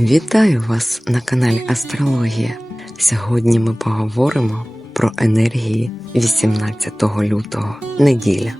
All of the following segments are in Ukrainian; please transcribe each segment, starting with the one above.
Вітаю вас на каналі Астрологія. Сьогодні ми поговоримо про енергії 18 лютого неділя.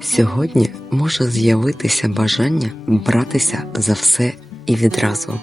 Сьогодні може з'явитися бажання братися за все і відразу.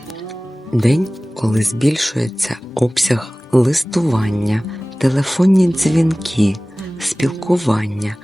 День, коли збільшується обсяг листування, телефонні дзвінки, спілкування,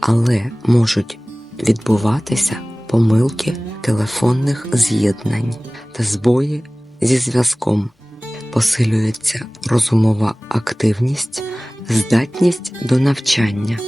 але можуть відбуватися помилки телефонних з'єднань та збої зі зв'язком. Посилюється розумова активність, здатність до навчання,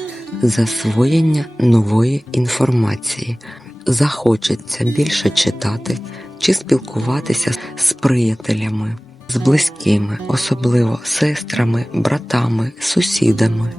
засвоєння нової інформації, захочеться більше читати чи спілкуватися з приятелями, з близькими, особливо сестрами, братами, сусідами.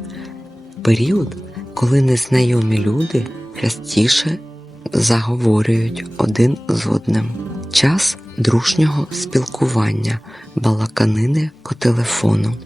Період, коли незнайомі люди частіше заговорюють один з одним. Час дружнього спілкування, балаканини по телефону.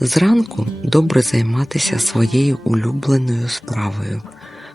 Зранку добре займатися своєю улюбленою справою,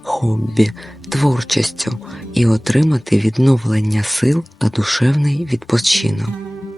хобі, творчістю і отримати відновлення сил та душевний відпочинок.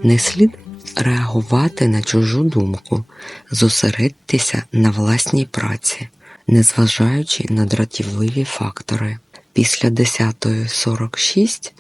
Не слід реагувати на чужу думку, зосередьтеся на власній праці, незважаючи на дратівливі фактори. Після 10.46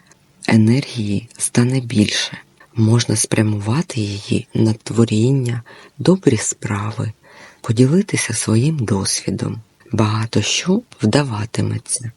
енергії стане більше. Можна спрямувати її на творіння, добрі справи, поділитися своїм досвідом. Багато що вдаватиметься.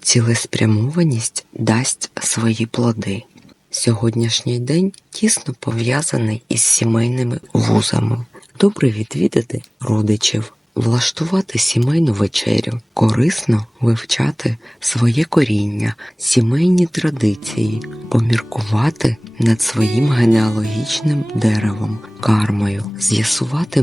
Цілеспрямованість дасть свої плоди. Сьогоднішній день тісно пов'язаний із сімейними вузами. Добре відвідати родичів, влаштувати сімейну вечерю, корисно вивчати своє коріння, сімейні традиції, поміркувати над своїм генеалогічним деревом, кармою, з'ясувати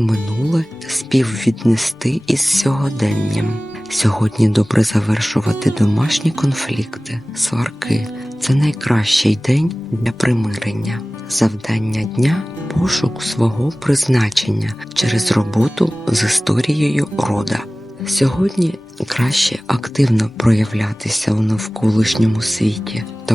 минуле, співвіднести із сьогоденням. Сьогодні добре завершувати домашні конфлікти, сварки. Це найкращий день для примирення. Завдання дня пошук свого призначення через роботу з історією рода. Сьогодні краще активно проявлятися у навколишньому світі та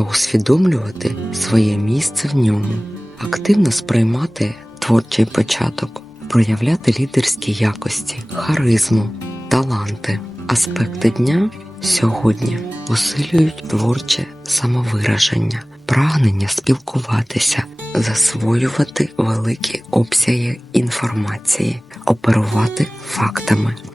усвідомлювати своє місце в ньому, активно сприймати творчий початок, проявляти лідерські якості, харизму, таланти. Аспекти дня сьогодні посилюють творче самовираження, прагнення спілкуватися, засвоювати великі обсяги інформації, оперувати фактами.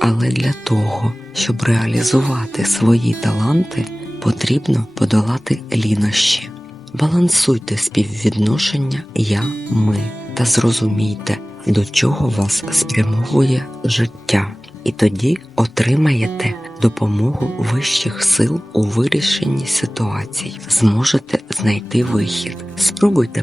Але для того, щоб реалізувати свої таланти, потрібно подолати лінощі. Балансуйте співвідношення я ми та зрозумійте, до чого вас спрямовує життя, і тоді отримаєте допомогу вищих сил у вирішенні ситуацій, зможете знайти вихід. Спробуйте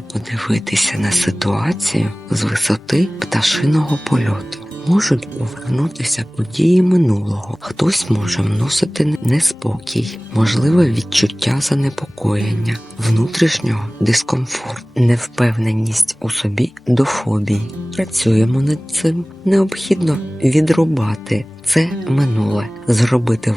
подивитися на ситуацію з висоти пташиного польоту. Можуть повернутися події минулого, хтось може вносити неспокій, можливе відчуття занепокоєння, внутрішнього дискомфорту, невпевненість у собі до фобій. Працюємо над цим. Необхідно відрубати це минуле, зробити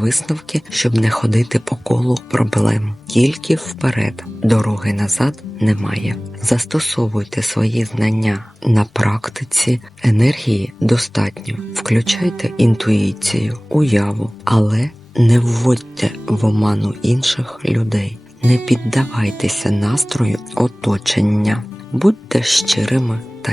висновки, щоб не ходити по колу проблем. Тільки вперед, дороги назад немає. Застосовуйте свої знання на практиці, енергії достатньо. Включайте інтуїцію, уяву, але не вводьте в оману інших людей. Не піддавайтеся настрою оточення, будьте щирими та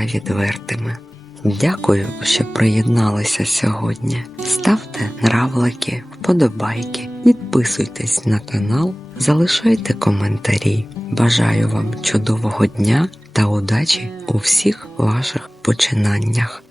відвертими. Дякую, що приєдналися сьогодні. Ставте нравлики, вподобайки, підписуйтесь на канал, залишайте коментарі. Бажаю вам чудового дня та удачі у всіх ваших починаннях.